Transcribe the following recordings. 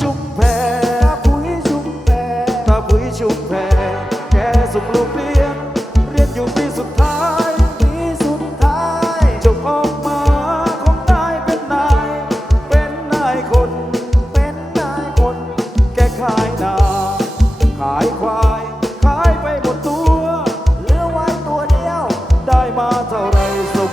ชุมแพรปุ๋ยชุมแพรตาปุ๋ยชุมแพรแกส่งลูกเรียน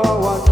อวัน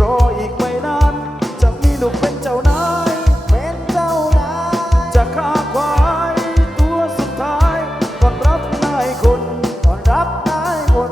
รออีกไม่นาน จะมีหนุ่มเป็นเจ้านาย เป็นเจ้านาย จะฆ่าควายตัวสุดท้ายก่อนรับนายคนก่อนรับนายคน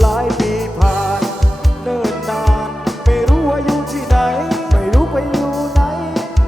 หลายปีผ่านเนิ่นนาน ไม่รู้ว่าอยู่ที่ไหน ไม่รู้ไปอยู่ไหน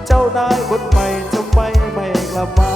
เจ้านายคนใหม่จะไมไม่กลับมา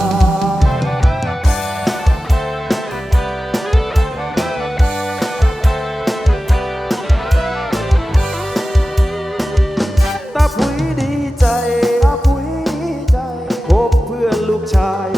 กชาย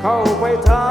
เข้าไปทา